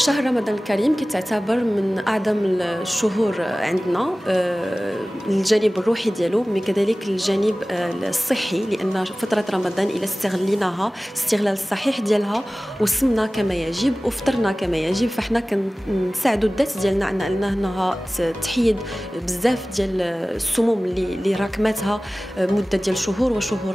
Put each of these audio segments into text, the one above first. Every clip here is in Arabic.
شهر رمضان الكريم كتعتبر من أعظم الشهور عندنا آه، الجانب الروحي ديالو مي كذلك الجانب آه، الصحي لأن فترة رمضان إلا استغليناها استغلال الصحيح ديالها وصمنا كما يجب وفطرنا كما يجب فاحنا كنساعدوا الذات ديالنا على أنها تحيد بزاف ديال السموم اللي راكماتها آه، مدة ديال شهور وشهور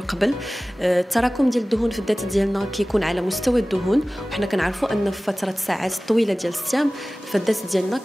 قبل. التراكم ديال الدهون في الذات ديالنا كيكون على مستوى الدهون وحنا كنعرفوا أن في فترة ساعات طويلة ديال الصيام فالذات ديالنا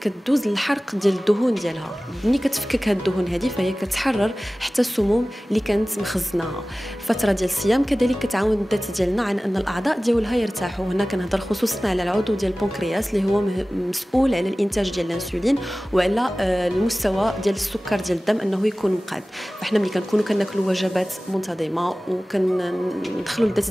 كدوز الحرق ديال الدهون ديالها. ملي كتفكك هاد الدهون هذه فهي كتحرر حتى السموم اللي كانت مخزناها. الفترة ديال الصيام كذلك كتعاون الذات ديالنا على أن الأعضاء ديالها يرتاحوا. هنا كنهضر خصوصا على العضو ديال البنكرياس اللي هو مسؤول على الإنتاج ديال الإنسولين وعلى آه، المستوى ديال السكر ديال الدم أنه يكون مقاد. فإحنا ملي كنكونوا كناكلوا وجبات منتظمة وكندخلوا الذات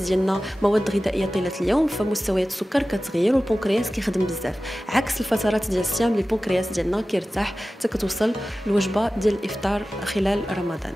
ديالنا مواد غذائية طيلة اليوم فمستويات السكر كتغير والبنكرياس كيخدم بزاف. عكس الفترات ديال الصيام اللي البنكرياس ديالنا كيرتاح حتى كتوصل الوجبه ديال الإفطار خلال رمضان.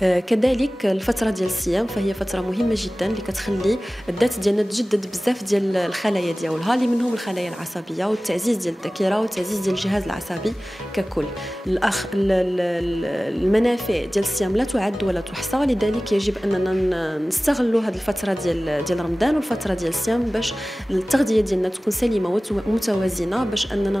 آه كذلك الفترة ديال الصيام فهي فترة مهمة جدا اللي كتخلي الذات ديالنا تجدد بزاف ديال الخلايا ديالها اللي منهم الخلايا العصبية والتعزيز ديال الذاكرة والتعزيز ديال الجهاز العصبي ككل. الاخ المنافع ديال الصيام لا تعد ولا تحصى لذلك يجب أننا نستغلوا هذه الفترة ديال ديال رمضان والفترة ديال الصيام باش التغذية ديالنا تكون سليمة ومتوازنه باش أننا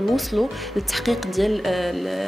نوصلوا للتحقيق ديال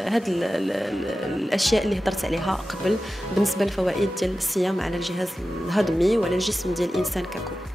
هاد الأشياء اللي هضرت عليها قبل بالنسبة للفوائد ديال الصيام على الجهاز الهضمي وعلى الجسم ديال الإنسان ككل.